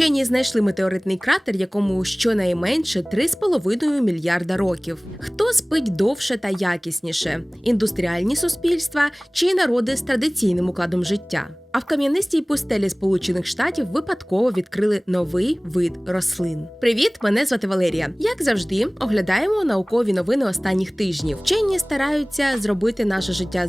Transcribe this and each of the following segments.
Вчені знайшли метеоритний кратер, якому щонайменше 3,5 мільярда років. Хто спить довше та якісніше: індустріальні суспільства чи народи з традиційним укладом життя? А в кам'янистій пустелі Сполучених Штатів випадково відкрили новий вид рослин. Привіт, мене звати Валерія. Як завжди, оглядаємо наукові новини останніх тижнів. Вчені стараються зробити наше життя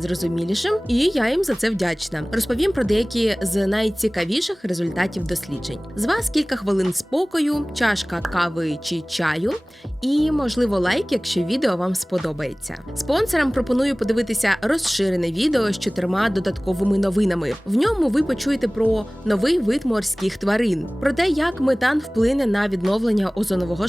зрозумілішим, і я їм за це вдячна. Розповім про деякі з найцікавіших результатів досліджень. З вас кілька хвилин спокою, чашка кави чи чаю, і можливо лайк, якщо відео вам сподобається. Спонсорам пропоную подивитися розширене відео з чотирма додатковими новинами. В ньому ви почуєте про новий вид морських тварин, про те, як метан вплине на відновлення озонового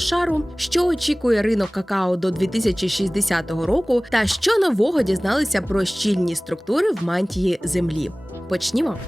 шару, що очікує ринок какао до 2060 року, та що нового дізналися про щільні структури в мантії землі. Почнімо.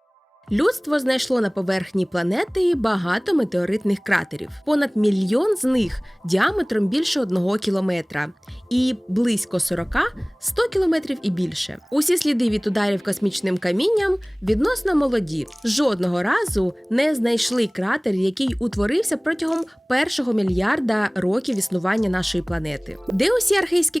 Людство знайшло на поверхні планети багато метеоритних кратерів. Понад мільйон з них діаметром більше одного кілометра, і близько 40 – 100 кілометрів і більше. Усі сліди від ударів космічним камінням відносно молоді. Жодного разу не знайшли кратер, який утворився протягом першого мільярда років існування нашої планети. Де усі архейські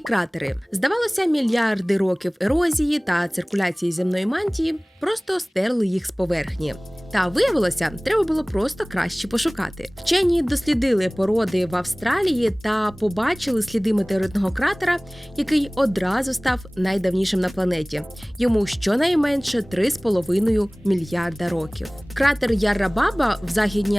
кратери? Здавалося, мільярди років ерозії та циркуляції земної мантії просто стерли їх з поверхні. Та виявилося, треба було просто краще пошукати. Вчені дослідили породи в Австралії та побачили сліди метеоритного кратера, який одразу став найдавнішим на планеті. Йому щонайменше 3,5 мільярда років. Кратер Яррабаба в західній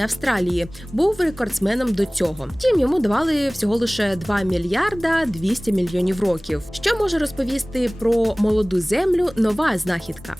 Австралії був рекордсменом до цього. Втім, йому давали всього лише 2 мільярда 200 мільйонів років. Що може розповісти про молоду землю нова знахідка?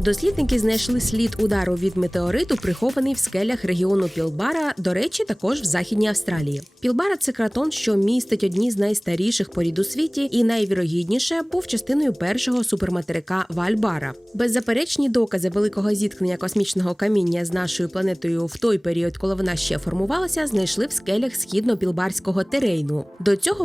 Дослідники знайшли слід удару від метеориту, прихований в скелях регіону Пілбара, до речі, також в Західній Австралії. Пілбара це кратон, що містить одні з найстаріших порід у світі, і найвірогідніше був частиною першого суперматерика Вальбара. Беззаперечні докази великого зіткнення космічного каміння з нашою планетою в той період, коли вона ще формувалася, знайшли в скелях східно-пілбарського терейну. До цього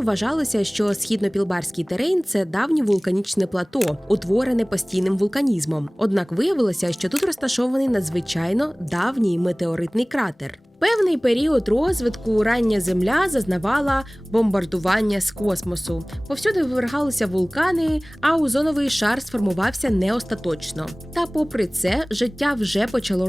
вважалося, що східно-пілбарський терейн це давнє вулканічне плато, утворене постійним вулканізмом. Однак виявилося, що тут розташований надзвичайно давній метеоритний кратер. Певний період розвитку рання земля зазнавала бомбардування з космосу. Повсюди вивергалися вулкани, а озоновий шар сформувався не остаточно. Та, попри це, життя вже почало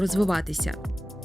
розвиватися.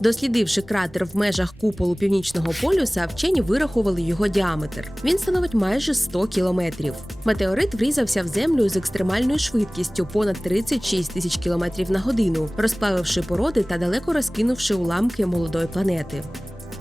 Дослідивши кратер в межах куполу північного полюса, вчені вирахували його діаметр. Він становить майже 100 кілометрів. Метеорит врізався в землю з екстремальною швидкістю понад 36 тисяч кілометрів на годину, розплавивши породи та далеко розкинувши уламки молодої планети.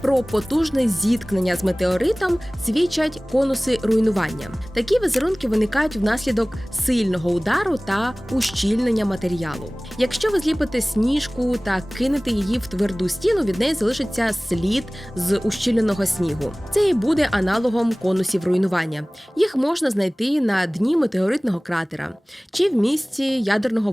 Про потужне зіткнення з метеоритом свідчать конуси руйнування. Такі візерунки виникають внаслідок сильного удару та ущільнення матеріалу. Якщо ви зліпите сніжку та кинете її в тверду стіну, від неї залишиться слід з ущільненого снігу. Це і буде аналогом конусів руйнування. Їх можна знайти на дні метеоритного кратера чи в місці ядерного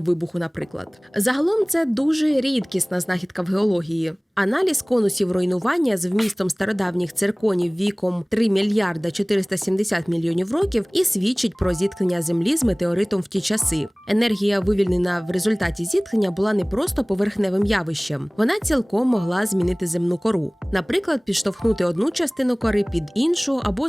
вибуху, наприклад. Загалом це дуже рідкісна знахідка в геології. Аналіз конусів руйнування з вмістом стародавніх цирконів віком 3 мільярда 470 мільйонів років і свідчить про зіткнення землі з метеоритом в ті часи. Енергія, вивільнена в результаті зіткнення, була не просто поверхневим явищем, вона цілком могла змінити земну кору. Наприклад, підштовхнути одну частину кори під іншу або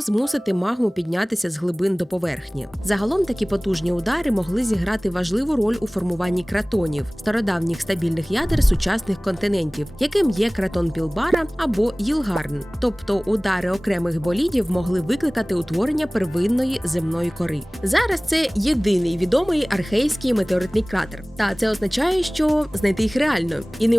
змусити магму піднятися з глибин до поверхні. Загалом такі потужні удари могли зіграти важливу роль у формуванні кратонів стародавніх стабільних ядер сучасних континентів, яким є кратон Пілбара або Їлгарн. Тобто удари окремих болідів могли викликати утворення первинної земної кори. Зараз це єдиний відомий архейський метеоритний кратер. Та це означає, що знайти їх реально, і не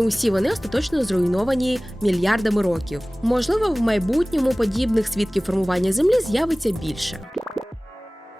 усі вони остаточно зруйновані мільярдами років. Можливо, в майбутньому подібних свідків формування землі з'явиться більше.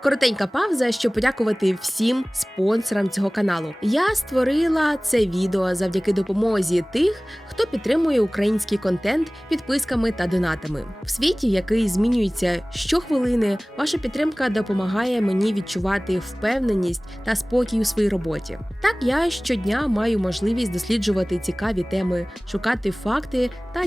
Коротенька пауза, щоб подякувати всім спонсорам цього каналу. Я створила це відео завдяки допомозі тих, хто підтримує український контент підписками та донатами. В світі, який змінюється щохвилини, ваша підтримка допомагає мені відчувати впевненість та спокій у своїй роботі. Так я щодня маю можливість досліджувати цікаві теми, шукати факти та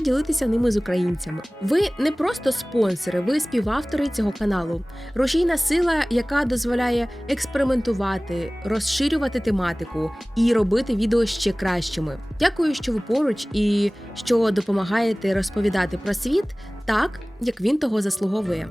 ділитися ними з українцями. Ви не просто спонсори, ви співавтори цього каналу. Рушійна сила яка дозволяє експериментувати, розширювати тематику і робити відео ще кращими. Дякую, що ви поруч і що допомагаєте розповідати про світ так, як він того заслуговує.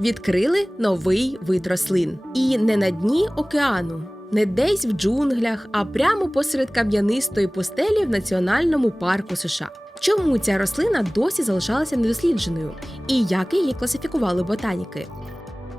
Відкрили новий вид рослин. І не на дні океану, не десь в джунглях, а прямо посеред кам'янистої пустелі в національному парку США. Чому ця рослина досі залишалася недослідженою? І як її класифікували ботаніки?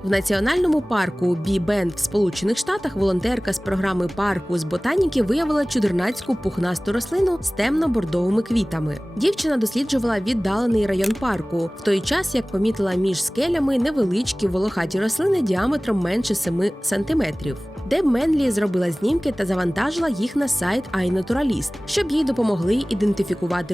В національному парку Бі-Бенд в Сполучених Штатах волонтерка з програми парку з ботаніки виявила чудернацьку пухнасту рослину з темно-бордовими квітами. Дівчина досліджувала віддалений район парку, в той час як помітила між скелями невеличкі волохаті рослини діаметром менше 7 сантиметрів. Деб Менлі зробила знімки та завантажила їх на сайт iNaturalist, щоб їй допомогли ідентифікувати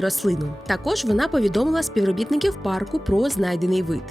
рослину. Також вона повідомила співробітників парку про знайдений вид.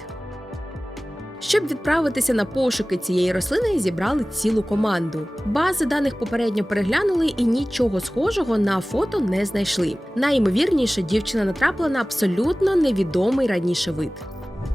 Щоб відправитися на пошуки цієї рослини, зібрали цілу команду. Бази даних попередньо переглянули і нічого схожого на фото не знайшли. Найімовірніше, дівчина натрапила на абсолютно невідомий раніше вид.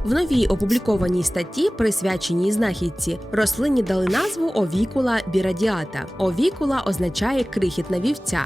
В новій опублікованій статті, присвяченій знахідці, рослині дали назву овікула бірадіата. Овікула означає крихітна вівця.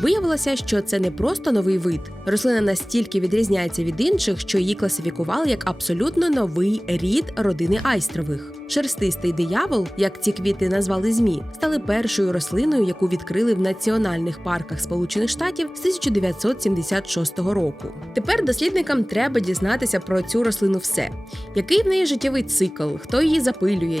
Виявилося, що це не просто новий вид. Рослина настільки відрізняється від інших, що її класифікували як абсолютно новий рід родини айстрових. Шерстистий диявол, як ці квіти назвали змі, стали першою рослиною, яку відкрили в національних парках Сполучених Штатів з 1976 року. Тепер дослідникам треба дізнатися про цю рослину все, який в неї життєвий цикл, хто її запилює,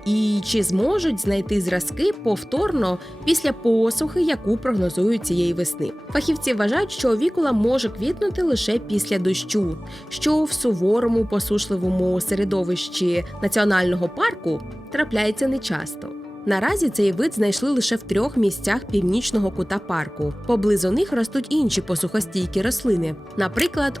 і чи зможуть знайти зразки повторно після посухи, яку прогнозують цієї весни. Фахівці вважають, що овікула може квітнути лише після дощу, що в суворому посушливому середовищі національного парку трапляється нечасто. Наразі цей вид знайшли лише в трьох місцях північного кута парку. Поблизу них ростуть інші посухостійкі рослини, наприклад,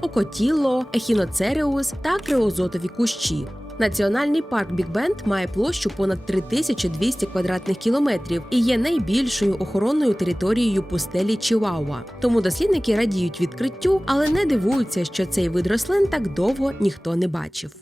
окотілло, ехіноцеріус та криозотові кущі. Національний парк Бікбенд має площу понад 3200 квадратних кілометрів і є найбільшою охоронною територією пустелі Чіуауа. Тому дослідники радіють відкриттю, але не дивуються, що цей вид рослин так довго ніхто не бачив.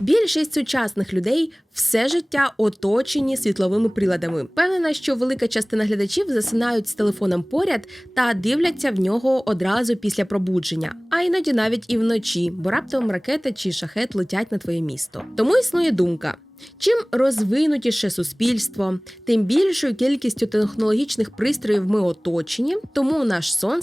Більшість сучасних людей все життя оточені світловими приладами. Впевнена, що велика частина глядачів засинають з телефоном поряд та дивляться в нього одразу після пробудження, а іноді навіть і вночі, бо раптом ракета чи шахет летять на твоє місто. Тому існує думка. Чим розвинутіше суспільство, тим більшою кількістю технологічних пристроїв ми оточені, тому наш сон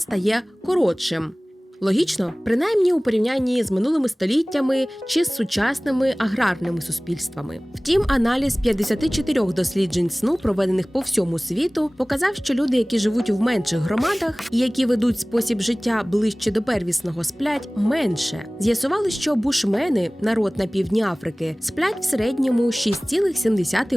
стає коротшим. Логічно, принаймні у порівнянні з минулими століттями чи з сучасними аграрними суспільствами. Втім, аналіз 54 досліджень сну, проведених по всьому світу, показав, що люди, які живуть в менших громадах і які ведуть спосіб життя ближче до первісного, сплять менше. З'ясували, що бушмени, народ на півдні Африки, сплять в середньому 6,7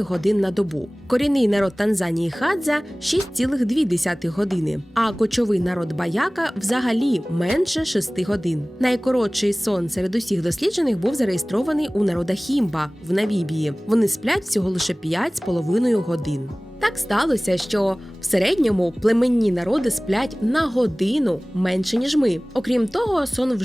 годин на добу. Корінний народ Танзанії Хадза 6,2 години, а кочовий народ Баяка взагалі менше менше 6 годин. Найкоротший сон серед усіх досліджених був зареєстрований у народа Хімба в Намібії. Вони сплять всього лише 5,5 годин. Так сталося, що в середньому племенні народи сплять на годину менше ніж ми. Окрім того, сон в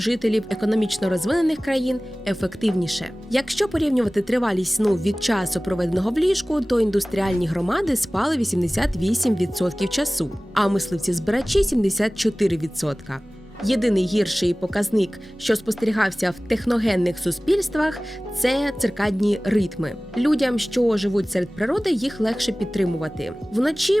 жителів економічно розвинених країн ефективніше. Якщо порівнювати тривалість сну від часу, проведеного в ліжку, то індустріальні громади спали 88% часу, а мисливці збирачі 74%. Єдиний гірший показник, що спостерігався в техногенних суспільствах, це циркадні ритми. Людям, що живуть серед природи, їх легше підтримувати. Вночі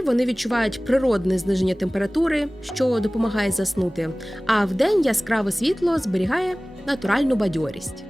вони відчувають природне зниження температури, що допомагає заснути. А вдень яскраве світло зберігає натуральну бадьорість.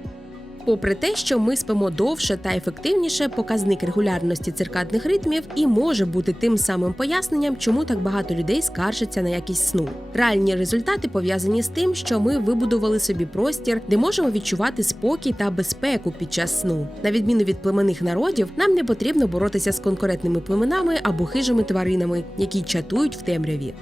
Попри те, що ми спимо довше та ефективніше, показник регулярності циркадних ритмів і може бути тим самим поясненням, чому так багато людей скаржаться на якість сну. Реальні результати пов'язані з тим, що ми вибудували собі простір, де можемо відчувати спокій та безпеку під час сну. На відміну від племенних народів, нам не потрібно боротися з конкурентними племенами або хижими тваринами, які чатують в темряві.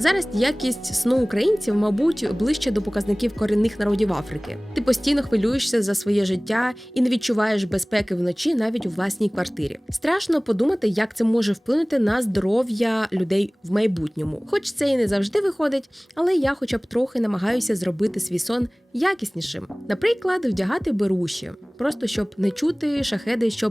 Зараз якість сну українців, мабуть, ближче до показників корінних народів Африки. Ти постійно хвилюєшся за своє життя і не відчуваєш безпеки вночі навіть у власній квартирі. Страшно подумати, як це може вплинути на здоров'я людей в майбутньому. Хоч це і не завжди виходить, але я, хоча б трохи, намагаюся зробити свій сон якіснішим. Наприклад, вдягати беруші, просто щоб не чути шахеди, що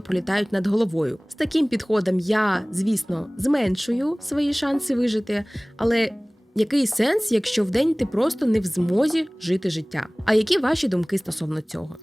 пролітають над головою. З таким підходом я, звісно, зменшую свої шанси вижити, але. Який сенс, якщо вдень ти просто не в змозі жити життя? А які ваші думки стосовно цього?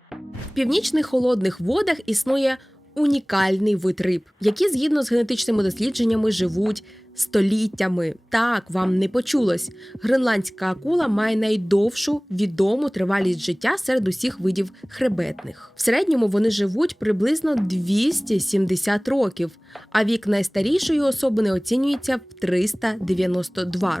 В північних холодних водах існує унікальний вид риб, які згідно з генетичними дослідженнями живуть століттями. Так, вам не почулось. Гренландська акула має найдовшу відому тривалість життя серед усіх видів хребетних. В середньому вони живуть приблизно 270 років, а вік найстарішої особини оцінюється в 392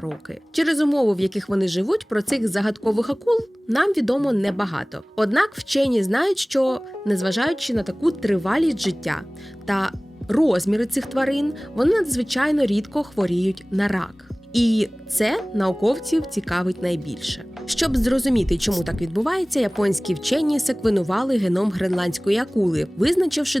роки. Через умови, в яких вони живуть, про цих загадкових акул нам відомо небагато. Однак вчені знають, що незважаючи на таку тривалість життя та розміри цих тварин, вони надзвичайно рідко хворіють на рак. І це науковців цікавить найбільше. Щоб зрозуміти, чому так відбувається, японські вчені секвенували геном гренландської акули, визначивши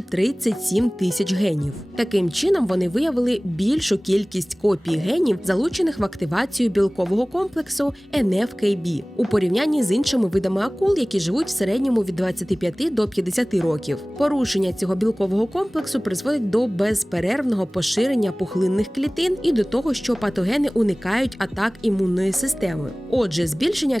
37 тисяч генів. Таким чином вони виявили більшу кількість копій генів, залучених в активацію білкового комплексу NFKB, у порівнянні з іншими видами акул, які живуть в середньому від 25 до 50 років. Порушення цього білкового комплексу призводить до безперервного поширення пухлинних клітин і до того, що патогени уникають атак імунної системи. Отже, збільшення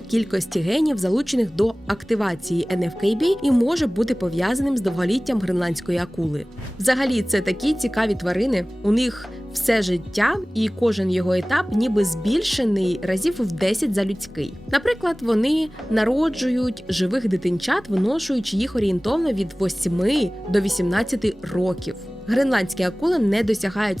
кількості генів, залучених до активації NFKB, і може бути пов'язаним з довголіттям гренландської акули. Взагалі, це такі цікаві тварини. У них все життя і кожен його етап ніби збільшений разів в 10 за людський. Наприклад, вони народжують живих дитинчат, виношуючи їх орієнтовно від 8 до 18 років. Гренландські акули не досягають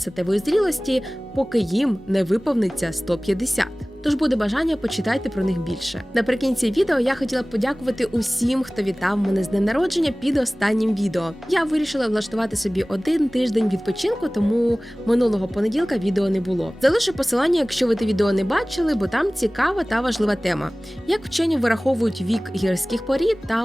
сетевої зрілості, поки їм не виповниться 150. Тож буде бажання, почитайте про них більше. Наприкінці відео я хотіла б подякувати усім, хто вітав мене з днем народження під останнім відео. Я вирішила влаштувати собі один тиждень відпочинку, тому минулого понеділка відео не було. Залишу посилання, якщо ви те відео не бачили, бо там цікава та важлива тема, як вчені вираховують вік гірських порід та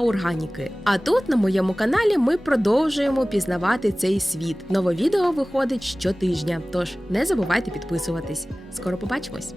органіки. А тут на моєму каналі ми продовжуємо пізнавати цей світ. Нове відео виходить щотижня, тож не забувайте підписуватись. Скоро побачимось!